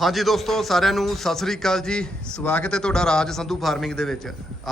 ਹਾਂਜੀ ਦੋਸਤੋ, ਸਾਰਿਆਂ ਨੂੰ ਸਤਿ ਸ੍ਰੀ ਅਕਾਲ ਜੀ। ਸਵਾਗਤ ਹੈ ਤੁਹਾਡਾ ਰਾਜ ਸੰਧੂ ਫਾਰਮਿੰਗ ਦੇ ਵਿੱਚ।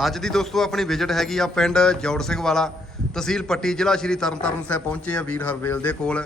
ਅੱਜ ਦੀ ਦੋਸਤੋ, ਆਪਣੀ ਵਿਜ਼ਿਟ ਹੈਗੀ ਆ ਪਿੰਡ ਜੌੜ ਸਿੰਘ ਵਾਲਾ। ਤਹਿਸੀਲ ਪੱਟੀ, ਜ਼ਿਲ੍ਹਾ ਸ਼੍ਰੀ ਤਰਨਤਾਰਨ ਸਾਹਿਬ ਪਹੁੰਚੇ ਆ ਵੀਰ ਹਰਵੇਲ ਦੇ ਕੋਲ।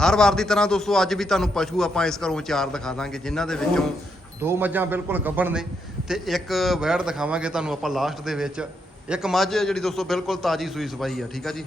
ਹਰ ਵਾਰ ਦੀ ਤਰ੍ਹਾਂ ਦੋਸਤੋ, ਅੱਜ ਵੀ ਤੁਹਾਨੂੰ ਪਸ਼ੂ ਆਪਾਂ ਇਸ ਘਰੋਂ ਚਾਰ ਦਿਖਾ ਦਾਂਗੇ, ਜਿਨ੍ਹਾਂ ਦੇ ਵਿੱਚੋਂ ਦੋ ਮੱਝਾਂ ਬਿਲਕੁਲ ਗੱਭਣ ਨੇ ਤੇ ਇੱਕ ਵੈੜ ਦਿਖਾਵਾਂਗੇ ਤੁਹਾਨੂੰ ਆਪਾਂ ਲਾਸਟ ਦੇ ਵਿੱਚ। ਇੱਕ ਮੱਝ ਜਿਹੜੀ ਦੋਸਤੋ, ਬਿਲਕੁਲ ਤਾਜੀ ਸੂਈ ਸਵਾਈ ਆ, ਠੀਕ ਆ ਜੀ?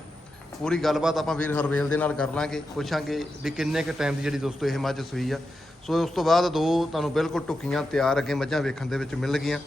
ਪੂਰੀ ਗੱਲਬਾਤ ਆਪਾਂ ਵੀਰ ਹਰਵੇਲ ਦੇ ਨਾਲ ਕਰ ਲਾਂਗੇ। ਪੁੱਛਾਂਗੇ ਵੀ ਕਿੰਨੇ ਕੁ ਟਾਈਮ ਦੀ ਜਿਹੜੀ ਦੋਸਤੋ ਇਹ ਮੱਝ ਸੂਈ ਆ। ਸੋ ਉਸ ਤੋਂ ਬਾਅਦ ਦੋ ਤੁਹਾਨੂੰ ਬਿਲਕੁਲ ਟੁਕੀਆਂ ਤਿਆਰ ਅੱਗੇ ਮੱਝਾਂ ਵੇਖਣ ਦੇ ਵਿੱਚ ਮਿਲ ਗਈਆਂ।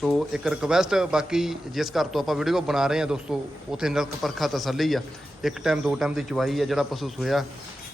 ਸੋ ਇੱਕ ਰਿਕਵੈਸਟ ਬਾਕੀ ਜਿਸ ਘਰ ਤੋਂ ਆਪਾਂ ਵੀਡੀਓ ਬਣਾ ਰਹੇ ਹਾਂ ਦੋਸਤੋ, ਉਥੇ ਨਰਕ ਪਰਖਾ ਤਸੱਲੀ ਆ। ਇੱਕ ਟਾਈਮ ਦੋ ਟਾਈਮ ਦੀ ਚਵਾਈ ਆ ਜਿਹੜਾ ਪਸ਼ੂ ਸੋਇਆ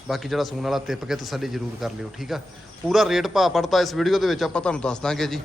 ਬਾਕੀ ਜਿਹੜਾ ਸੂਣ ਵਾਲਾ ਤਿੱਪ ਕੇ ਤਸੱਲੀ ਜ਼ਰੂਰ ਕਰ ਲਿਓ, ਠੀਕ ਆ? ਪੂਰਾ ਰੇਟ ਭਾਅ ਪੜਤਾ ਇਸ ਵੀਡੀਓ ਦੇ ਵਿੱਚ, ਆਪਾਂ ਤੁਹਾਨੂੰ ਦੱਸ ਦਾਂਗੇ ਜੀ।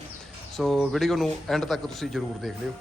ਸੋ ਵੀਡੀਓ ਨੂੰ ਐਂਡ ਤੱਕ ਤੁਸੀਂ ਜ਼ਰੂਰ ਦੇਖ ਲਿਓ।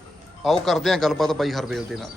ਆਓ ਕਰਦੇ ਹਾਂ ਗੱਲਬਾਤ ਬਾਈ ਹਰਵੇਲ ਦੇ ਨਾਲ।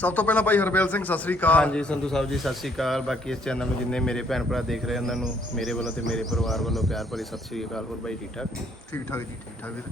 ਸਭ ਤੋਂ ਪਹਿਲਾਂ ਬਾਈ ਹਰਵੇਲ ਸਿੰਘ ਸਤਿ ਸ੍ਰੀ ਅਕਾਲ। ਹਾਂਜੀ ਸੰਧੂ ਸਾਹਿਬ ਜੀ ਸਤਿ ਸ਼੍ਰੀ ਅਕਾਲ। ਬਾਕੀ ਇਸ ਚੈਨਲ ਨੂੰ ਜਿੰਨੇ ਮੇਰੇ ਭੈਣ ਭਰਾ ਦੇਖ ਰਹੇ ਉਹਨਾਂ ਨੂੰ ਮੇਰੇ ਵੱਲੋਂ ਤੇ ਮੇਰੇ ਪਰਿਵਾਰ ਵੱਲੋਂ ਪਿਆਰ ਭਰੀ ਸਤਿ ਸ਼੍ਰੀ ਅਕਾਲ ਹੋਰ ਬਾਈ ਠੀਕ ਠਾਕ? ਠੀਕ ਠਾਕ ਜੀ ਠੀਕ ਠਾਕ ਵੀਰ।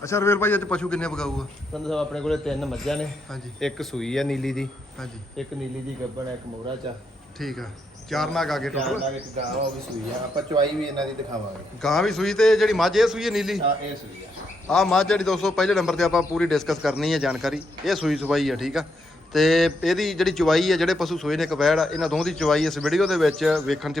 ਅੱਛਾ ਹਰਵੇਲ ਭਾਈ ਅੱਜ ਪਸ਼ੂ ਕਿੰਨੇ ਵਗਾਊਗਾ? ਸੰਧੂ ਸਾਹਿਬ ਆਪਣੇ ਕੋਲੇ ਤਿੰਨ ਮੱਝਾਂ ਨੇ। ਹਾਂਜੀ। ਇੱਕ ਸੂਈ ਆ ਨੀਲੀ ਦੀ। ਹਾਂਜੀ। ਇੱਕ ਨੀਲੀ ਦੀ ਗੱਬਣ ਇੱਕ ਮੋਹਰਾ ਚਾ। ਠੀਕ ਆ। ਚਾਰ ਨਾਗ ਆ ਗਏ ਟੋਟਲ ਨਾਲ ਇੱਕ ਗਾਂ ਉਹ ਵੀ ਸੂਈ ਆ। ਆਪਾਂ ਚੁਆਈ ਵੀ ਇਹਨਾਂ ਦੀ ਦਿਖਾਵਾਂਗੇ। ਗਾਂ ਵੀ ਸੂਈ ਤੇ ਜਿਹੜੀ ਮੱਝ ਇਹ ਸੂਈ ਹੈ ਨੀਲੀ? ਆ ਇਹ ਸੂਈ ਆ। ਆ ਮੱਝ ਜਿਹੜੀ ਦੋਸਤੋ ਪਹਿਲੇ ਨੰਬਰ ਤੇ ਆਪਾਂ ਪੂਰੀ ਡਿਸਕਸ ਕਰਨੀ ਹੈ ਜਾਣਕਾਰੀ। ਇਹ ਸੂਈ ਸਵਾਈ ਆ ਠੀਕ ਆ। ਤੇ ਇਹਦੀ ਜਿਹੜੀ ਚਵਾਈ ਹੈ ਜਿਹੜੇ ਪਸ਼ੂ ਸੋਏ ਨੇ ਕਵੈੜ ਇਹਨਾਂ ਦੋਹਾਂ ਦੀ ਚਵਾਈ ਇਸ ਵੀਡੀਓ ਦੇ ਵਿੱਚ ਵੇਖਣ 'ਚ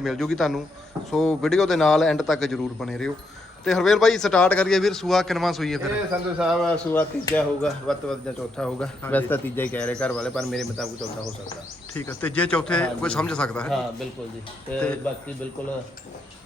ਮਿਲ ਜੂਗੀ ਤੁਹਾਨੂੰ। ਸੋ ਵੀਡੀਓ ਦੇ ਨਾਲ ਐਂਡ ਤੱਕ ਜਰੂਰ ਬਣੇ ਰਹੋ। ਤੇ ਹਰਵੇਲ ਭਾਈ ਸਟਾਰਟ ਕਰੀਏ ਵੀਰ ਸੂਆ ਕਿਨਵਾਂ ਸੂਈ ਹੈ ਫਿਰ? ਇਹ ਸੰਧੂ ਸਾਹਿਬ ਸੂਆ ਤੀਜਾ ਹੋਊਗਾ ਵੱਧ ਤੋਂ ਵੱਧ ਜਾਂ ਚੌਥਾ ਹੋਊਗਾ। ਵੈਸੇ ਤਾਂ ਤੀਜਾ ਹੀ ਕਹਿ ਰਹੇ ਘਰ ਵਾਲੇ ਪਰ ਮੇਰੇ ਮੁਤਾਬਕ ਚੌਥਾ ਹੋ ਸਕਦਾ। ਠੀਕ ਆ ਤੇ ਜੇ ਚੌਥੇ ਕੋਈ ਸਮਝ ਸਕਦਾ ਹੈ? ਹਾਂ ਬਿਲਕੁਲ ਜੀ। ਤੇ ਬਾਕੀ ਬਿਲਕੁਲ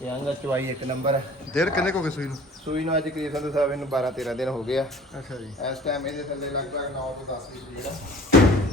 ਯਾਂਗਾ ਚੁਆਈ ਇੱਕ ਨੰਬਰ ਹੈ ਦੇਰ ਕਿੰਨੇ ਕੁ ਹੋ ਗਏ ਸੂਈ ਨੂੰ? ਸੂਈ ਨੂੰ ਅੱਜ ਕਰੀਬ ਸੰਧੂ ਸਾਹਿਬ ਇਹਨੂੰ 12 13 ਦਿਨ ਹੋ ਗਏ ਆ। ਅੱਛਾ ਜੀ। ਇਸ ਟਾਈਮ ਇਹਦੇ ਥੱਲੇ ਲਗਭਗ 9 ਤੋਂ 10 ਲੀਟਰ ਜਿਹੜਾ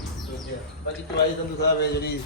ਬਾਕੀ ਚੁਆਈ ਸੰਧੂ ਸਾਹਿਬ ਇਹ ਜਿਹੜੀ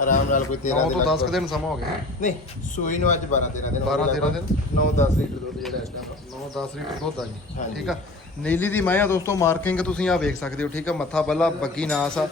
ਆਰਾਮ ਨਾਲ ਕੋਈ 13 9 ਦਿਨ ਤੋਂ 10 ਕੁ ਦਿਨ ਸਮਾਂ ਹੋ ਗਿਆ। ਨਹੀਂ ਸੂਈ ਨੂੰ ਅੱਜ 12 13 ਦਿਨ 12 13 ਦਿਨ? 9 10 ਲੀਟਰ ਦੁੱਧ ਜਿਹੜਾ ਇਸ ਟਾਈਮ 9 10 ਲੀਟਰ ਦੁੱਧ ਆ ਜੀ। ਹਾਂਜੀ। ਠੀਕ ਆ। ਨੀਲੀ ਦੀ ਮੈਂ ਆ ਦੋਸਤੋ ਮਾਰਕਿੰਗ ਤੁਸੀਂ ਆ ਵੇਖ ਸਕਦੇ ਹੋ ਠੀਕ ਆ। ਮੱਥਾ ਬੱਲਾ ਬੱਗੀ ਨਾਸ ਆ।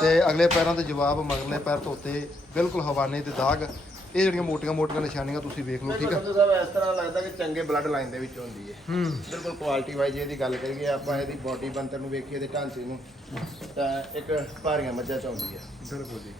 ਤੇ ਅਗਲੇ ਪੈਰਾਂ ਦੇ ਜਵਾਬ ਮਗਰਲੇ ਪੈਰ ਧੋਤੇ ਬਿਲਕੁਲ ਹਵਾਨੇ ਤੇ ਦਾਗ। ਇਹ ਜਿਹੜੀਆਂ ਮੋਟੀਆਂ ਮੋਟੀਆਂ ਨਿਸ਼ਾਨੀਆਂ ਤੁਸੀਂ ਵੇਖ ਲਓ ਠੀਕ ਆ? ਸੰਧੂ ਸਾਹਿਬ ਇਸ ਤਰ੍ਹਾਂ ਲੱਗਦਾ ਕਿ ਚੰਗੇ ਬਲੱਡ ਲਾਈਨ ਦੇ ਵਿੱਚ ਹੁੰਦੀ ਹੈ। ਹੂੰ। ਬਿਲਕੁਲ ਕੁਆਲਿਟੀ ਵਾਈਜ਼ ਇਹਦੀ ਗੱਲ ਕਰੀਏ ਆਪਾਂ ਇਹਦੀ ਬਾਡੀ ਬੰਤਰ ਨੂੰ ਵੇਖੀਏ ਤੇ ਢਾਂਚੇ ਨੂੰ ਤਾਂ ਇੱਕ ਭਾਰੀਆਂ ਮੱਝਾਂ ਚ ਆਉਂਦੀ ਹੈ ਬਿਲਕੁਲ ਜੀ।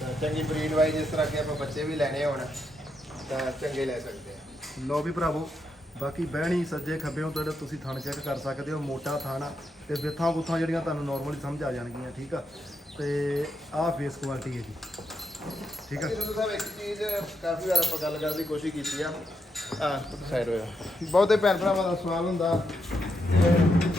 ਤਾਂ ਚੰਗੀ ਬਰੀਡ ਵਾਈਜ਼ ਇਸ ਤਰ੍ਹਾਂ ਕਿ ਆਪਾਂ ਬੱਚੇ ਵੀ ਲੈਣੇ ਹੋਣ ਤਾਂ ਚੰਗੇ ਲੈ ਸਕਦੇ ਆ। ਲਓ ਵੀ ਭਰਾਵੋ ਬਾਕੀ ਬਹਿਣੀ ਸੱਜੇ ਖੱਬੇੋਂ ਤੋਂ ਜਿਹੜਾ ਤੁਸੀਂ ਥਣ ਚੈੱਕ ਕਰ ਸਕਦੇ ਹੋ ਮੋਟਾ ਥਣ ਤੇ ਵਿਥਾਂ ਬੁੱਥਾਂ ਜਿਹੜੀਆਂ ਤੁਹਾਨੂੰ ਨਾਰਮਲੀ ਸਮਝ ਆ ਜਾਣਗੀਆਂ ਠੀਕ ਆ? ਤੇ ਆਹ ਫੇਸ ਕੁਆਲਿਟੀ ਹੈ ਜੀ। ਠੀਕ ਆ। ਸੰਧੂ ਸਾਹਿਬ ਇੱਕ ਚੀਜ਼ ਕਾਫੀ ਵਾਰ ਆਪਾਂ ਗੱਲ ਕਰਨ ਦੀ ਕੋਸ਼ਿਸ਼ ਕੀਤੀ ਆ। ਆ ਸਾਈਡ ਹੋਇਆ। ਬਹੁਤੇ ਭੈਣ ਭਰਾਵਾਂ ਦਾ ਸਵਾਲ ਹੁੰਦਾ।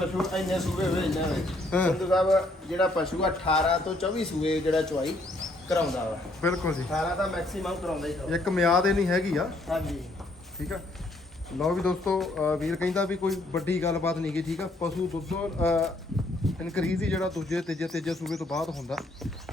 ਪਸ਼ੂ ਇੰਨੇ ਸੂਏ ਹੋਏ ਇੰਨੇ ਹੋਏ। ਸੰਧੂ ਸਾਹਿਬ ਜਿਹੜਾ ਪਸ਼ੂ ਆ 18 ਤੋਂ 24 ਸੂਏ ਜਿਹੜਾ ਚੁਆਈ ਕਰਾਉਂਦਾ ਵਾ। ਬਿਲਕੁਲ ਜੀ। 18 ਤਾਂ ਮੈਕਸਿਮਮ ਕਰਾਉਂਦਾ ਹੀ ਕਰਾਉਂਦਾ। ਇੱਕ ਮਿਆਦ ਇਹ ਨਹੀਂ ਹੈਗੀ ਆ। ਹਾਂਜੀ। ਠੀਕ ਆ। ਲਓ ਵੀ ਦੋਸਤੋ ਵੀਰ ਕਹਿੰਦਾ ਵੀ ਕੋਈ ਵੱਡੀ ਗੱਲਬਾਤ ਨਹੀਂ ਗੀ, ਠੀਕ ਆ? ਪਸ਼ੂ ਦੁੱਧ ਇਨਕਰੀਜ਼ ਹੀ ਜਿਹੜਾ ਦੂਜੇ ਤੀਜੇ ਤੀਜੇ ਸੂਬੇ ਤੋਂ ਬਾਅਦ ਹੁੰਦਾ।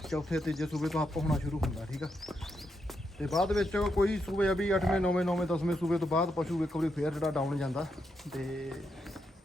ਚੌਥੇ ਤੀਜੇ ਸੂਬੇ ਤੋਂ ਆਪ ਹੋਣਾ ਸ਼ੁਰੂ ਹੁੰਦਾ, ਠੀਕ ਆ? ਤੇ ਬਾਅਦ ਵਿੱਚ ਕੋਈ ਸੂਬੇ ਆ ਵੀ 8ਵੇਂ 9ਵੇਂ 9ਵੇਂ 10ਵੇਂ ਸੂਬੇ ਤੋਂ ਬਾਅਦ ਪਸ਼ੂ ਇੱਕ ਵਾਰੀ ਫੇਰ ਜਿਹੜਾ ਡਾਊਨ ਜਾਂਦਾ। ਤੇ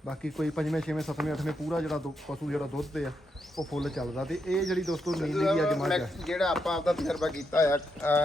ਬਾਕੀ ਕੋਈ 5ਵੇਂ 6ਵੇਂ 7ਵੇਂ 8ਵੇਂ ਪੂਰਾ ਜਿਹੜਾ ਦੁ- ਪਸ਼ੂ ਜਿਹੜਾ ਦੁੱਧ ਤੇ ਆ ਉਹ ਫੁੱਲ ਚੱਲਦਾ ਤੇ ਇਹ ਜਿਹੜੀ ਦੋਸਤੋ ਨੀਲੀ ਦੀ ਅੱਜ ਮੱਝ ਆ। ਜਿਹੜਾ ਆਪਾਂ ਆਪਦਾ ਤਜਰਬਾ ਕੀਤਾ ਆ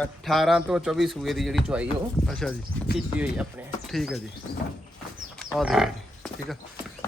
18 ਤੋਂ 24 ਸੂਏ ਦੀ ਜਿਹੜੀ ਚੁਆਈ ਉਹ ਅੱਛਾ ਜੀ। ਕੀਤੀ ਹੋਈ ਆਪਣੇ। ਠੀਕ ਹੈ ਜੀ। ਆ ਦੇਖੋ ਜੀ ਠੀਕ ਆ।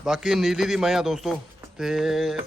ਬਾਕੀ ਨੀਲੀ ਦੀ ਮੈਂ ਆ ਦੋਸਤੋ ਤੇ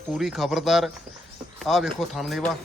ਪੂਰੀ ਖਬਰਦਾਰ ਆ ਵੇਖੋ ਥਣ ਲੇਵਾ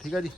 ਠੀਕ ਆ ਜੀ।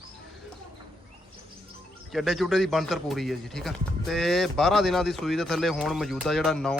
ਚੱਡੇ ਚੁੱਡੇ ਦੀ ਬਣਤਰ ਪੂਰੀ ਹੈ ਜੀ, ਠੀਕ ਆ? ਤੇ 12 ਦਿਨਾਂ ਦੀ ਸੂਈ ਦੇ ਥੱਲੇ ਹੁਣ ਮੌਜੂਦਾ ਜਿਹੜਾ 9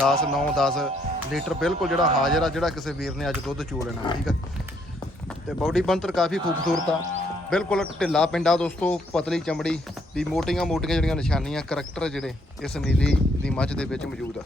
10 9 10 ਲੀਟਰ ਬਿਲਕੁਲ ਜਿਹੜਾ ਹਾਜ਼ਰ ਆ, ਜਿਹੜਾ ਕਿਸੇ ਵੀਰ ਨੇ ਅੱਜ ਦੁੱਧ ਚੋ ਲੈਣਾ, ਠੀਕ ਆ? ਤੇ ਬਾਡੀ ਬਣਤਰ ਕਾਫੀ ਖੂਬਸੂਰਤ ਆ। ਬਿਲਕੁਲ ਢਿੱਲਾ ਪਿੰਡਾ ਦੋਸਤੋ, ਪਤਲੀ ਚਮੜੀ ਦੀ ਮੋਟੀਆਂ ਮੋਟੀਆਂ ਜਿਹੜੀਆਂ ਨਿਸ਼ਾਨੀਆਂ, ਕਰੈਕਟਰ ਜਿਹੜੇ ਇਸ ਨੀਲੀ ਦੀ ਮੱਝ ਦੇ ਵਿੱਚ ਮੌਜੂਦ ਆ।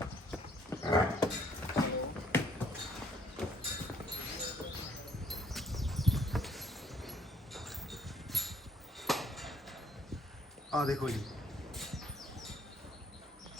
ਆ ਦੇਖੋ ਜੀ।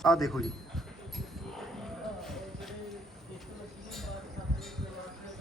ਆ ਦੇਖੋ ਜੀ।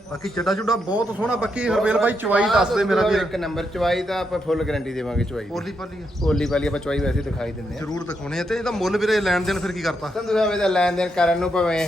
ਬਾਕੀ ਚੱਡਾ ਚੁੱਡਾ ਬਹੁਤ ਸੋਹਣਾ ਬਾਕੀ ਹਰਵੇਲ ਭਾਈ ਚਵਾਈ ਦੱਸ ਦੇ ਮੇਰਾ ਵੀਰ। ਇੱਕ ਨੰਬਰ ਚੁਆਈ ਦਾ ਆਪਾਂ ਫੁੱਲ ਗਾਰੰਟੀ ਦੇਵਾਂਗੇ ਚੁਆਈ ਦੀ। ਪੋਲੀ ਪੱਲੀ ਆ। ਓਲੀ ਵਾਲੀ ਆਪਾਂ ਚੁਆਈ ਵੈਸੇ ਦਿਖਾਈ ਦਿੰਦੇ ਆ ਜ਼ਰੂਰ ਦਿਖਾਉਣੇ ਆ ਤੇ ਇਹਦਾ ਮੁੱਲ ਵੀਰੇ ਲੈਣ ਦੇਣ ਫਿਰ ਕੀ ਕਰਤਾ? ਸੰਧੂ ਸਾਹਿਬ ਇਹਦਾ ਲੈਣ ਦੇਣ ਕਰਨ ਨੂੰ ਭਾਵੇਂ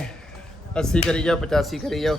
80 ਕਰੀ ਜਾਓ 85 ਕਰੀ ਜਾਓ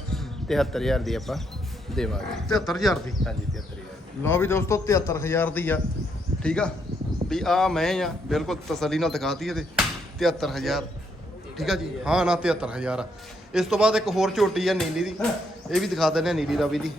73000 ਦੀ ਆਪਾਂ ਦੇਵਾਂਗੇ। 73000 ਦੀ? ਹਾਂਜੀ 73000 ਲਓ ਵੀ ਦੋਸਤੋ 73000 ਦੀ ਆ। ਠੀਕ ਆ? ਵੀ ਆ ਮੈਂ ਆ ਬਿਲਕੁਲ ਤਸੱਲੀ ਨਾਲ ਦਿਖਾਤੀ ਇਹਦੇ। 73000 ਠੀਕ ਆ ਜੀ? ਹਾਂ ਨਾ 73000 ਆ। ਇਸ ਤੋਂ ਬਾਅਦ ਇੱਕ ਹੋਰ ਝੋਟੀ ਆ ਨੀਲੀ ਦੀ। ਇਹ ਵੀ ਦਿਖਾ ਦਿੰਦੇ ਆ ਨੀਲੀ ਦਾ ਵੀ ਦੀ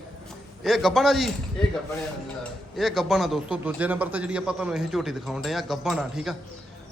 ਇਹ ਗੱਬਣ ਆ ਜੀ? ਇਹ ਸੰਧੂ ਸਾਹਿਬ ਇਹ ਗੱਬਣ ਆ ਦੋਸਤੋ ਦੂਜੇ ਨੰਬਰ ਤੇ ਜਿਹੜੀ ਆਪਾਂ ਤੁਹਾਨੂੰ ਇਹ ਝੋਟੀ ਦਿਖਾਉਣ ਡਏ ਆ ਗੱਬਣ ਆ ਠੀਕ ਆ?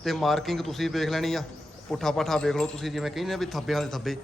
ਤੇ ਮਾਰਕਿੰਗ ਤੁਸੀਂ ਵੇਖ ਲੈਣੀ ਆ। ਪੁੱਠਾ ਪਾਠਾ ਵੇਖ ਲਓ ਤੁਸੀਂ ਜਿਵੇਂ ਕਹਿੰਦੇ ਆ ਵੀ ਥੱਬਿਆਂ ਦੇ ਥੱਬੇ।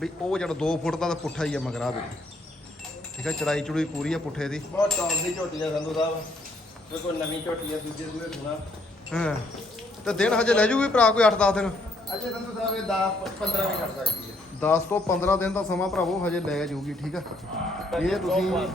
ਵੀ ਉਹ ਜਿਹੜਾ 2 ਫੁੱਟ ਦਾ ਤਾਂ ਪੁੱਠਾ ਹੀ ਆ ਮਗਰਾ ਵੇ ਠੀਕ ਆ ਚੜਾਈ ਚੜੂਈ ਪੂਰੀ ਆ ਪੁੱਠੇ ਦੀ। ਬਹੁਤ ਟੌਪ ਦੀ ਝੋਟੀ ਆ ਸੰਧੂ ਸਾਹਿਬ। ਬਿਲਕੁਲ ਨਵੀਂ ਝੋਟੀ ਆ ਦੂਜੇ ਦੂਏ ਸੁਣਾ ਹਾਂ। ਤੇ ਦਿਨ ਹਜੇ ਲੈ ਜੂਗੀ ਭਰਾ ਕੋਈ 8-10 ਦਿਨ? ਅਜੇ ਸੰਧੂ ਸਾਹਿਬ ਇਹ 10 15 ਵੀ ਕਰ ਸਕਦੀ ਹੈ 10 ਤੋਂ 15 ਦਿਨ ਦਾ ਸਮਾਂ ਭਰਾਵੋ ਹਜੇ ਲੈ ਜਾਊਗੀ ਠੀਕ ਆ? ਇਹ ਤੁਸੀਂ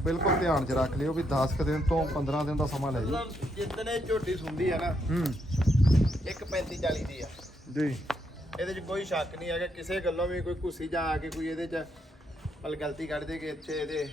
ਬਿਲਕੁਲ ਧਿਆਨ 'ਚ ਰੱਖ ਲਿਓ ਵੀ 10 ਕੁ ਦਿਨ ਤੋਂ 15 ਦਿਨ ਦਾ ਸਮਾਂ ਲੈ ਜਾਊ ਮਤਲਬ ਜਿੱਦਣੇ ਝੋਟੀ ਸੁੰਦੀ ਆ ਨਾ ਹੂੰ। ਇੱਕ 35 40 ਦੀ ਆ। ਜੀ। ਇਹਦੇ 'ਚ ਕੋਈ ਸ਼ੱਕ ਨਹੀਂ ਹੈਗਾ ਕਿਸੇ ਗੱਲੋਂ ਵੀ ਕੋਈ ਘੁੱਸੀ ਜਾ ਆ ਕੇ ਕੋਈ ਇਹਦੇ 'ਚ ਗਲਤੀ ਕੱਢ ਦੇ ਕਿ ਇੱਥੇ ਇਹਦੇ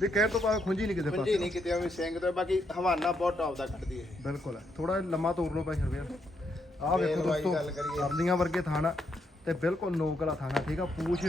ਵੀ ਕਹਿਰ ਤੋਂ ਬਾਅਦ ਖੁੰਝੀ ਨਹੀਂ ਕਿਤੇ ਪੁੰਜੀ ਪਾਸੇ। ਨਹੀਂ ਕਿਤੇ ਵੀ ਸਿੰਘ ਤੋਂ ਬਾਕੀ ਹਵਾਨਾ ਬਹੁਤ ਟੌਪ ਦਾ ਕੱਢਦੀ ਹੈ। ਬਿਲਕੁਲ ਥੋੜਾ ਲੰਮਾ ਤੋੜ ਲਓ ਭਾਈ ਹਰਵੀਰ ਆਹ ਵੇਖੋ ਫੇਰ ਦੋਸਤੋ ਗੱਲ ਕਰੀਏ। ਵਰਗੇ ਥਾਣਾ ਤੇ ਬਿਲਕੁਲ ਨੋਕ ਵਾਲਾ ਥਾਣਾ ਠੀਕ ਆ? ਪੂਛ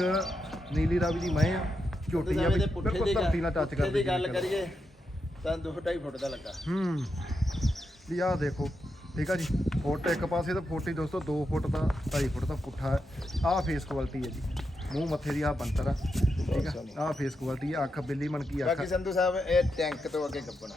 ਨੀਲੀ ਰਾਵੀ ਦੀ ਮੈਂ ਆ ਝੋਟੀ ਆ ਵੀ ਬਿਲਕੁਲ ਦੀ ਧਰਤੀ ਨਾਲ ਟੱਚ ਕਰਦੀ ਦੀ ਗੱਲ ਕਰੀਏ ਤਾਂ 2.5 ਫੁੱਟ ਦਾ ਲੱਗਾ। ਹੂੰ। ਵੀ ਆਹ ਦੇਖੋ ਠੀਕ ਆ ਜੀ? ਫੁੱਟ ਇੱਕ ਪਾਸੇ ਤੇ ਫੁੱਟ ਹੀ ਦੋਸਤੋ 2 ਫੁੱਟ ਦਾ 2.5 ਫੁੱਟ ਦਾ ਪੁੱਠਾ ਆਹ ਫੇਸ ਕੁਆਲਿਟੀ ਹੈ ਜੀ। ਮੂੰਹ ਮੱਥੇ ਦੀ ਆਹ ਬੰਤਰ ਆ ਠੀਕ ਆ? ਆਹ ਫੇਸ ਕੁਆਲਿਟੀ ਅੱਖ ਬਿੱਲੀ ਮਣਕੀ ਅੱਖ ਬਾਕੀ ਸੰਧੂ ਸਾਹਿਬ ਇਹ ਟੈਂਕ ਤੋਂ ਅੱਗੇ ਕੱਪਣਾ।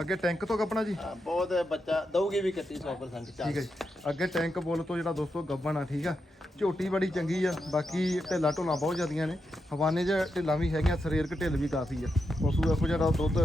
ਅੱਗੇ ਟੈਂਕ ਤੋਂ ਕੱਪਣਾ ਜੀ? ਹਾਂ, ਬਹੁਤ ਬੱਚਾ ਦਊਗੀ ਵੀ ਕੱਟੀ 100% ਠੀਕ ਹੈ ਜੀ। ਅੱਗੇ ਟੈਂਕ ਬੋਲ ਤੋਂ ਜਿਹੜਾ ਦੋਸਤੋ ਗੱਬਣ ਆ ਠੀਕ ਆ? ਝੋਟੀ ਬੜੀ ਚੰਗੀ ਆ ਬਾਕੀ ਢਿੱਲਾ ਢੋਲਾ ਬਹੁਤ ਜ਼ਿਆਦੀਆਂ ਨੇ। ਹਵਾਨੇ 'ਚ ਢਿੱਲਾਂ ਵੀ ਹੈਗੀਆਂ ਸਰੀਰਕ ਢਿੱਲ ਵੀ ਕਾਫੀ ਆ। ਪਸ਼ੂ ਇਹੋ ਜਿਹੜਾ ਦੁੱਧ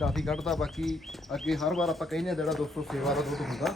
ਕਾਫੀ ਕੱਢਦਾ ਬਾਕੀ ਅੱਗੇ ਹਰ ਵਾਰ ਆਪਾਂ ਕਹਿੰਦੇ ਆ ਜਿਹੜਾ ਦੋਸਤੋ ਸੇਵਾ ਦਾ ਦੁੱਧ ਹੁੰਦਾ।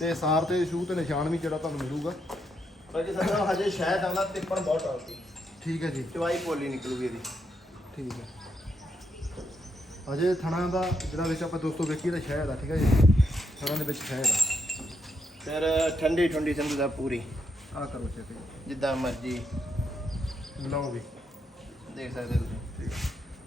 ਤੇ ਸਾਰ ਤੇ ਛੂਹ ਤੇ ਨਿਸ਼ਾਨ ਵੀ ਜਿਹੜਾ ਤੁਹਾਨੂੰ ਮਿਲੂਗਾ। ਬਾਕੀ ਸਾਹਿਬ ਹਜੇ ਸ਼ਾਇਦ ਆਉਂਦਾ ਤਿੱਪਣ ਬਹੁਤ ਟੌਪ ਦੀ ਠੀਕ ਹੈ ਜੀ। ਚਵਾਈ ਪੋਲੀ ਨਿਕਲੂਗੀ ਇਹਦੀ। ਠੀਕ ਹੈ। ਅਜੇ ਥਣਾ ਦਾ ਜਿਹੜਾ ਵਿੱਚ ਆਪਾਂ ਦੋਸਤੋ ਵੇਖੀਏ ਤਾਂ ਸ਼ਹਿਦ ਆ ਠੀਕ ਹੈ ਜੀ? ਥਣਾ ਦੇ ਵਿੱਚ ਸ਼ਹਿਦ ਆ। ਫਿਰ ਠੰਡੀ ਠੰਡੀ ਸੰਧੂ ਸਾਹਿਬ ਪੂਰੀ। ਆ ਕਰੋ ਚੈੱਕ। ਜਿੱਦਾਂ ਮਰਜ਼ੀ। ਲਓ ਵੀ। ਦੇਖ ਸਕਦੇ ਤੁਸੀਂ।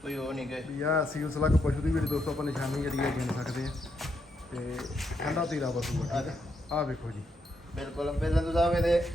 ਕੋਈ ਉਹ ਨਹੀਂ ਗਏ। ਵੀ ਆ ਸੀਲ ਸਲੱਗ ਪਸ਼ੂ ਦੀ ਵੀ ਜਿਹੜੀ ਦੋਸਤੋ ਆਪਾਂ ਨਿਸ਼ਾਨੀ ਜਿਹੜੀ ਹੈ ਗਿਣ ਸਕਦੇ ਆ ਤੇ ਠੰਡਾ ਤੀਰਾ ਆ ਠੀਕ ਹੈ? ਆ ਵੇਖੋ ਜੀ। ਬਿਲਕੁਲ ਫਿਰ ਸੰਧੂ ਸਾਹਿਬ ਇਹਦੇ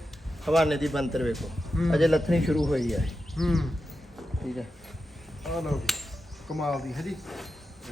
ਹਵਾਨੇ ਦੀ ਬੰਤਰ ਵੇਖੋ। ਹੂੰ। ਅਜੇ ਲੱਥਣੀ ਸ਼ੁਰੂ ਹੋਈ ਹੈ ਹੂੰ। ਠੀਕ ਹੈ ਆ ਲਓ ਜੀ ਕਮਾਲ ਦੀ ਹੈ ਜੀ?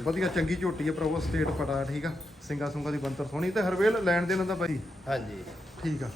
ਵਧੀਆ ਚੰਗੀ ਝੋਟੀ ਹੈ ਪ੍ਰੋਵੋ ਸਟੇਟ ਪਟਾ ਠੀਕ ਆ? ਸਿੰਗਾ ਸੁੰਗਾ ਦੀ ਬੰਤਰ ਸੋਹਣੀ। ਤੇ ਹਰਵੇਲ ਲੈਣ ਦੇਣ ਦਾ ਬਾਈ ਹਾਂਜੀ। ਠੀਕ ਆ।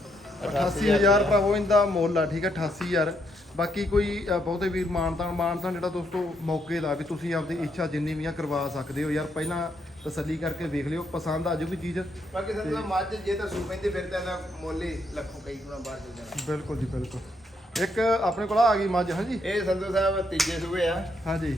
88,000 88000 ਭਰਾਵੋ ਇਹਦਾ ਮੁੱਲ ਆ ਠੀਕ ਆ 88000 ਬਾਕੀ ਕੋਈ ਅ, ਬਹੁਤੇ ਵੀਰ ਮਾਨਤਾਨ ਮਾਨਤਾਨ ਜਿਹੜਾ ਦੋਸਤੋ ਮੌਕੇ ਦਾ ਵੀ ਤੁਸੀਂ ਆਪਦੀ ਇੱਛਾ ਜਿੰਨੀ ਵੀ ਆ ਕਰਵਾ ਸਕਦੇ ਹੋ। ਯਾਰ ਪਹਿਲਾਂ ਤਸੱਲੀ ਕਰਕੇ ਵੇਖ ਲਿਓ ਪਸੰਦ ਆ ਜੂਗੀ ਚੀਜ਼। ਬਾਕੀ ਮੱਝ ਜੇ ਤਾਂ ਸੂ ਪੈਂਦੀ ਫਿਰ ਤਾਂ ਇਹਦਾ ਮੁੱਲ ਹੀ ਲੱਖੋਂ ਕਈ ਗੁਣਾ ਬਾਹਰ ਚੱਲ ਜਾਣਾ। ਬਿਲਕੁਲ ਜੀ ਬਿਲਕੁਲ। ਇੱਕ ਆਪਣੇ ਕੋਲ ਆ ਗਈ ਮੱਝ ਹਾਂਜੀ? ਇਹ ਸੰਧੂ ਸਾਹਿਬ ਤੀਜੇ ਸੂਏ ਆ। ਹਾਂਜੀ।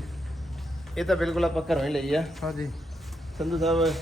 ਇਹ ਤਾਂ ਬਿਲਕੁਲ ਆਪਾਂ ਘਰੋਂ ਹੀ ਲਈ ਆ। ਹਾਂਜੀ। ਸੰਧੂ ਸਾਹਿਬ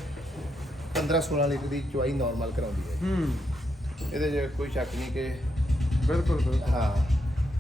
15 16 ਲੀਟਰ ਦੀ ਚੁਆਈ ਨਾਰਮਲ ਕਰਾਉਂਦੀ ਹੈ। ਹੂੰ। ਇਹਦੇ 'ਚ ਕੋਈ ਸ਼ੱਕ ਨਹੀਂ ਕਿ ਬਿਲਕੁਲ ਬਿਲਕੁਲ। ਹਾਂ।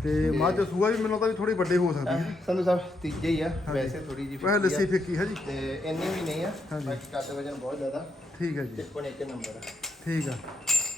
ਤੇ ਮੱਝ ਸੂਆ ਵੀ ਮੈਨੂੰ ਲੱਗਦਾ ਵੀ ਥੋੜੀ ਵੱਡੇ ਹੋ ਸਕਦੀ ਹੈ। ਸੰਧੂ ਸਾਹਿਬ ਤੀਜੇ ਹੀ ਆ। ਵੈਸੇ ਥੋੜੀ ਜੀ ਵੈਸੇ ਲੱਸੀ ਫਿੱਕੀ ਹੈ ਜੀ ਤੇ ਇੰਨੀ ਵੀ ਨਹੀਂ ਆ ਹਾਂਜੀ। ਬਾਕੀ ਕੱਦ ਵਜਨ ਬਹੁਤ ਜ਼ਿਆਦਾ। ਠੀਕ ਹੈ ਜੀ। ਟਿੱਪਣ ਇੱਕ ਨੰਬਰ ਆ। ਠੀਕ ਆ।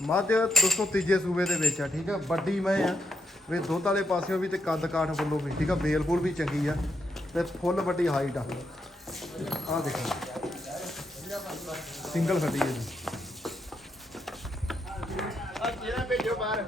ਮੱਝ ਦੋਸਤੋ ਤੀਜੇ ਸੂਬੇ ਦੇ ਵਿੱਚ ਆ ਠੀਕ ਆ। ਵੱਡੀ ਮੈਂ ਆ। ਵੀ ਦੁੱਧ ਵਾਲੇ ਪਾਸਿਓਂ ਵੀ ਤੇ ਕੱਦ ਕਾਠ ਵੱਲੋਂ ਵੀ ਠੀਕ ਆ। ਬੇਲਪੁਰ ਵੀ ਚੰਗੀ ਆ। ਤੇ ਫੁੱਲ ਵੱਡੀ ਹਾਈਟ ਆ। ਆ ਦੇਖੋ। ਸਿੰਗਲ ਖੱਡੀ ਹੈ ਜੀ। ਆ ਜਿਹੜਾ ਭੇਜੋ ਬਾਹਰ।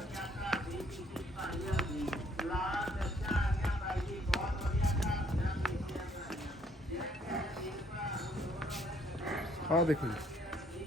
ਆ ਦੇਖੋ ਜੀ।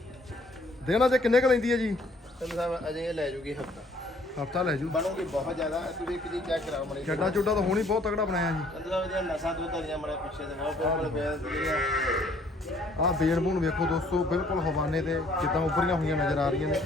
ਦੇਣਾ ਜੇ ਕਿੰਨੇ ਕ ਲੈਂਦੀ ਹੈ ਜੀ? ਸੰਧੂ ਸਾਹਿਬ ਅਜੇ ਇਹ ਲੈ ਜੂਗੀ ਹਫਤਾ। ਹਫਤਾ ਲੈ ਜੂ। ਬਣੂਗੀ ਬਹੁਤ ਜ਼ਿਆਦਾ ਤੁਸੀਂ ਇੱਕ ਜੀ ਚੈੱਕ ਕਰਾਓ ਮੜੇ ਚੱਡਾ ਚੁੱਡਾ ਤਾਂ ਹੋਣੀ ਬਹੁਤ ਤਗੜਾ ਬਣਾਇਆ ਜੀ। ਸੰਧੂ ਸਾਹਿਬ ਦੀਆਂ ਨਸਾਂ ਦੁੱਧ ਵਾਲੀਆਂ ਮੜੇ ਪਿੱਛੇ ਤੇ ਬਹੁਤ ਬਿਲਕੁਲ ਜਿਹੜੀਆਂ ਆਹ ਬੂਣ ਵੇਖੋ ਦੋਸਤੋ ਬਿਲਕੁਲ ਹਵਾਨੇ ਤੇ ਜਿੱਦਾਂ ਉੱਭਰੀਆਂ ਹੋਈਆਂ ਨਜ਼ਰ ਆ ਰਹੀਆਂ ਨੇ।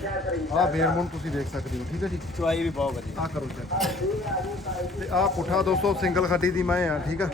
ਆਹ ਬੂਣ ਤੁਸੀਂ ਦੇਖ ਸਕਦੇ ਹੋ ਠੀਕ ਹੈ ਜੀ? ਚੁਆਈ ਵੀ ਬਹੁਤ ਵਧੀਆ। ਆ ਕਰੋ ਚੈੱਕ ਤੇ ਆ ਪੁੱਠਾ ਦੋਸਤੋ ਸਿੰਗਲ ਖੱਡੀ ਦੀ ਮੈਂ ਆ ਠੀਕ ਆ।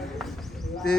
ਤੇ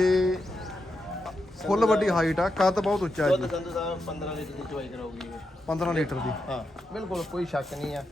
ਫੁੱਲ ਵੱਡੀ ਹਾਈਟ ਆ ਕੱਦ ਬਹੁਤ ਉੱਚਾ ਹੈ ਦੁੱਧ ਜੀ। ਸੰਧੂ ਸਾਹਿਬ 15 ਲੀਟਰ ਦੀ ਚੁਆਈ ਕਰਾਉਗੀ ਇਹ 15 ਲੀਟਰ ਦੀ। ਹਾਂ ਬਿਲਕੁਲ ਕੋਈ ਸ਼ੱਕ ਨਹੀਂ ਆ।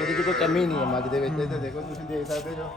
ਇਹਦੀ ਕੋਈ ਕਮੀ ਨਹੀਂ ਹੈ ਮੱਝ ਦੇ ਵਿੱਚ। ਇਹ ਤੇ ਦੇਖੋ ਤੁਸੀਂ ਦੇਖ ਸਕਦੇ ਜੋ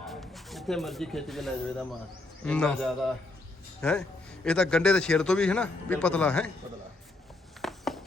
ਜਿੱਥੇ ਮਰਜ਼ੀ ਖਿੱਚ ਕੇ ਲੈ ਜਾਓ ਇਹਦਾ ਮਾਸ ਇੰਨਾ ਨਾ। ਜ਼ਿਆਦਾ ਹੈ? ਇਹ ਤਾਂ ਗੰਡੇ ਦੇ ਤੋਂ ਵੀ ਹੈ ਨਾ ਵੀ ਪਤਲਾ ਹੈ? ਬਦਲਾ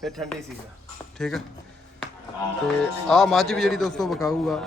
ਫਿਰ ਠੰਡੀ ਸੀਗਾ ਠੀਕ ਆ। ਤੇ ਆ ਮੱਝ ਵੀ ਜਿਹੜੀ ਦੋਸਤੋ ਵਿਕਾਊ ਆ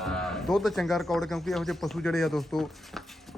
ਦੁੱਧ ਚੰਗਾ ਰਿਕਾਰਡ ਕਿਉਂਕਿ ਇਹੋ ਜਿਹੇ ਪਸ਼ੂ ਜਿਹੜੇ ਆ ਦੋਸਤੋ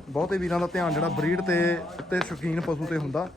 ਬਹੁਤੇ ਵੀਰਾਂ ਦਾ ਧਿਆਨ ਜਿਹੜਾ ਬਰੀਡ ਤੇ ਤੇ ਸ਼ੌਕੀਨ ਪਸ਼ੂ ਤੇ ਹੁੰਦਾ।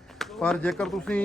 ਪਰ ਜੇਕਰ ਤੁਸੀਂ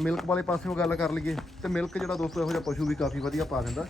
ਮਿਲਕ ਵਾਲੇ ਪਾਸਿਓਂ ਗੱਲ ਕਰ ਲਈਏ ਤੇ ਮਿਲਕ ਜਿਹੜਾ ਦੋਸਤੋ ਇਹੋ ਜਿਹਾ ਪਸ਼ੂ ਵੀ ਕਾਫੀ ਵਧੀਆ ਪਾ ਦਿੰਦਾ।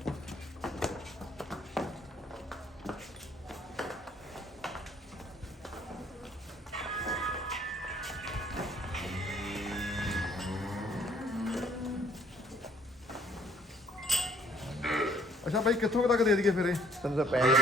ਅੱਛਾ ਭਾਈ ਕਿੱਥੋਂ ਤੱਕ ਦੇ ਦਈਏ ਫਿਰ ਇਹ? ਤੁਹਾਨੂੰ ਤਾਂ 65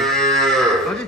ਹਾਂਜੀ?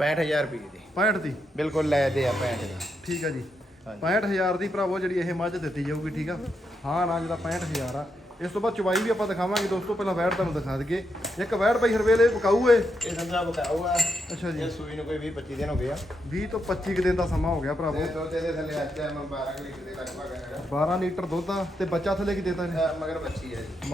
65000 ਰੁਪਏ ਦੀ। 65 ਦੀ? ਬਿਲਕੁਲ ਲੈ ਦੇ ਆ 65 ਦੀ। ਠੀਕ ਆ ਜੀ। 65000 ਦੀ ਭਰਾਵੋ ਜਿਹੜੀ ਇਹ ਮੱਝ ਦਿੱਤੀ ਜਾਊਗੀ ਠੀਕ ਆ? ਹਾਂ ਨਾ ਜਿਹਦਾ 65000 ਆ। ਇਸ ਤੋਂ ਬਾਅਦ ਚਵਾਈ ਵੀ ਆਪਾਂ ਦਿਖਾਵਾਂਗੇ ਦੋਸਤੋ ਪਹਿਲਾਂ ਵੈੜ ਤੁਹਾਨੂੰ ਦਿਖਾ ਦਈਏ। ਇੱਕ ਵੈੜ ਬਾਈ ਹਰਵੇਲ ਇਹ ਵਿਕਾਊ ਏ। ਇਹ ਸੰਜਾ ਬਕਾਊਗਾ ਅੱਛਾ ਜੀ। ਇਹ ਸੂਈ ਨੂੰ ਕੋਈ 20 25 ਦਿਨ ਹੋ ਗਏ ਆ। 20 ਤੋਂ 25 ਕੁ ਦਿਨ ਦਾ ਸਮਾਂ ਹੋ ਗਿਆ ਭਰਾਵੋ। ਤੇ ਦੁੱਧ ਇਹਦੇ ਥੱਲੇ ਅੱਜ ਟਾਈਮ 12 ਲੀਟਰ ਦੇ ਲਗਭਗ ਹੈਗਾ। 12 ਲੀਟਰ ਦੁੱਧ ਆ ਤੇ ਬੱਚਾ ਥੱਲੇ ਕੀ ਦੇਤਾ ਨੇ ਇਹ ਮਗਰ ਬੱਚੀ ਹੈ ਜੀ।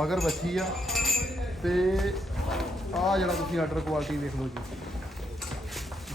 ਮਗਰ ਬੱਚੀ ਆ। ਤੇ ਆ ਜਿਹੜਾ ਤੁਸੀਂ ਆਰਡਰ ਕੁਆਲਿਟੀ ਦੇਖ ਲਓ ਜੀ।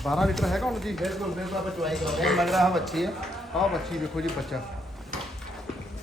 12 ਲੀਟਰ ਹੈਗਾ, ਹੁਣ ਜੀ ਬਿਲਕੁਲ ਬਿਲਕੁਲ ਆਪਾਂ ਚੁਆਈ ਕਰਾਉਂਦੇ ਹਾਂ। ਮਗਰ ਆਹ ਬੱਚੀ ਹੈ ਆਹ ਬੱਚੀ ਦੇਖੋ ਜੀ ਬੱਚਾ।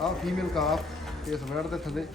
ਆਹ ਫੀਮੇਲ ਕਾਫ ਇਸ ਵੈੜ ਦੇ ਥੱਲੇ।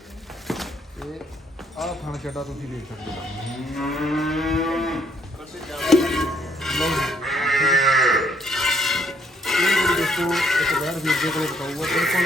ਤੇ ਆਹ ਥਣ ਚੱਡਾ ਤੁਸੀਂ ਦੇਖ ਸਕਦੇ ਹੋ। ਇਹ ਜਿਹੜੀ ਇੱਕ ਵੈੜ ਵੀਰ ਦੇ ਕੋਲੇ ਬਤਾਊਗਾ। ਬਿਲਕੁਲ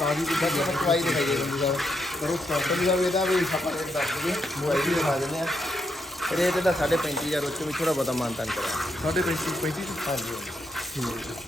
ਤਾਜ਼ੀ ਦੀ ਆਪਾਂ ਚੁਆਈ ਦਿਖਾਈਏ। ਬੰਦੂ ਸਾਹਿਬ ਕਰੋ ਸਟਾਰਟ ਬੰਦੂ ਸਾਹਿਬ ਇਹਦਾ ਵੀ ਆਪਾਂ ਦੱਸ ਦਈਏ। ਮੋਬਾਈਲ ਵੀ ਦਿਖਾ ਦਿੰਦੇ ਆ ਰੇਟ ਇਹਦਾ 35000 ਉੱਚ ਵੀ ਥੋੜਾ ਬਹੁਤਾ ਮਾਨਤਾਨ ਕਰਾਂਗੇ ਸਾਢੇ 35 35 ਹਾਂਜੀ ਠੀਕ ਹੈ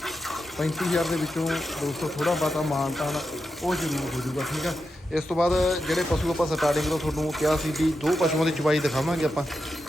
35000 ਦੇ ਵਿੱਚੋਂ ਦੋਸਤੋ ਥੋੜਾ ਬਾਤਾ ਮਾਨਤਾਨ ਉਹ ਜ਼ਰੂਰ ਹੋ ਜਾਊਗਾ, ਠੀਕ ਆ? ਇਸ ਤੋਂ ਬਾਅਦ ਜਿਹੜੇ ਪਸ਼ੂ ਆਪਾਂ ਸਟਾਰਟਿੰਗ ਤੋਂ ਤੁਹਾਨੂੰ ਕਿਹਾ ਸੀ ਵੀ ਦੋ ਪਸ਼ੂਆਂ ਦੀ ਚਵਾਈ ਦਿਖਾਵਾਂਗੇ ਆਪਾਂ,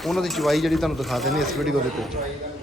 ਉਹਨਾਂ ਦੀ ਚਵਾਈ ਜਿਹੜੀ ਤੁਹਾਨੂੰ ਦਿਖਾ ਦਿੰਦੇ ਇਸ ਵੀਡੀਓ ਦੇ ਵਿੱਚ।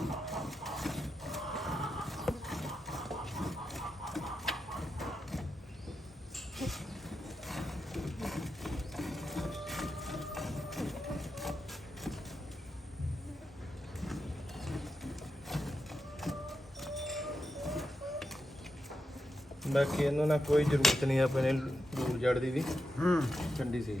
ਬਾਕੀ ਇਹਨੂੰ ਨਾ ਕੋਈ ਜ਼ਰੂਰਤ ਨਹੀਂ ਆਪਣੇ ਦੂਰ ਜੜ ਦੀ ਵੀ। ਹੂੰ। ਠੰਡੀ ਸੀ। ਇਹ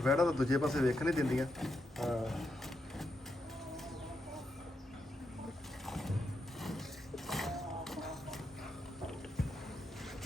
ਵੈੜਾ ਤਾਂ ਦੂਜੇ ਪਾਸੇ ਵੇਖ ਨਹੀਂ ਦਿੰਦੀਆਂ। ਹਾਂ।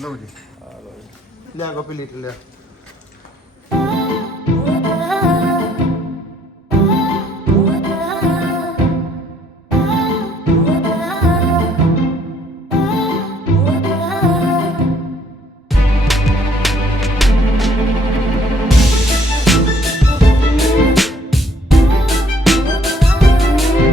ਲਓ ਜੀ। ਆ ਲਓ ਜੀ। ਲਿਆ ਕਾਪੀ ਲੀਟਰ ਲਿਆ।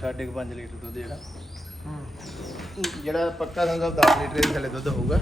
ਕਰੀਬ 5.5 ਲੀਟਰ ਦੁੱਧ ਜਿਹੜਾ। ਜਿਹੜਾ ਪੱਕਾ ਸੰਗਲ 10 ਲੀਟਰ ਦੇ ਥੱਲੇ ਦੁੱਧ ਹੋਊਗਾ।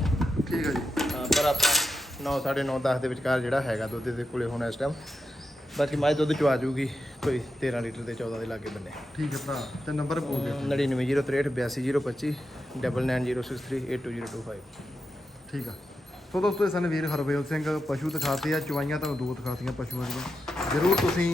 ਠੀਕ ਹੈ ਜੀ। ਹਾਂ, ਪਰ ਆਪਾਂ 9 9.5 10 ਦੇ ਵਿਚਕਾਰ ਜਿਹੜਾ ਹੈਗਾ ਦੁੱਧ ਦੇ ਕੋਲੇ ਹੁਣ ਇਸ ਟਾਈਮ ਬਾਕੀ ਮਾਈ ਦੁੱਧ ਚਵਾ ਜੂਗੀ ਕੋਈ 13 ਲੀਟਰ ਦੇ 14 ਦੇ ਲਾਗੇ ਬੰਨੇ। ਠੀਕ ਹੈ ਭਰਾ ਤੇ ਨੰਬਰ ਬੋਲ ਦਿਓ 9903682025 9906382025 ਠੀਕ ਆ। ਸੋ ਦੋਸਤੋ ਇਹ ਸਨ ਵੀਰ ਹਰਵੇਲ ਸਿੰਘ ਪਸ਼ੂ ਦਿਖਾਤੇ ਆ ਚੁਆਈਆਂ ਤੁਹਾਨੂੰ ਦੋ ਦਿਖਾਤੀਆਂ ਪਸ਼ੂਆਂ ਦੀਆਂ। ਜ਼ਰੂਰ ਤੁਸੀਂ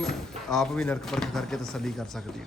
ਆਪ ਵੀ ਨਰਕ ਪਰਖ ਕਰਕੇ ਤਸੱਲੀ ਕਰ ਸਕਦੇ ਹੋ।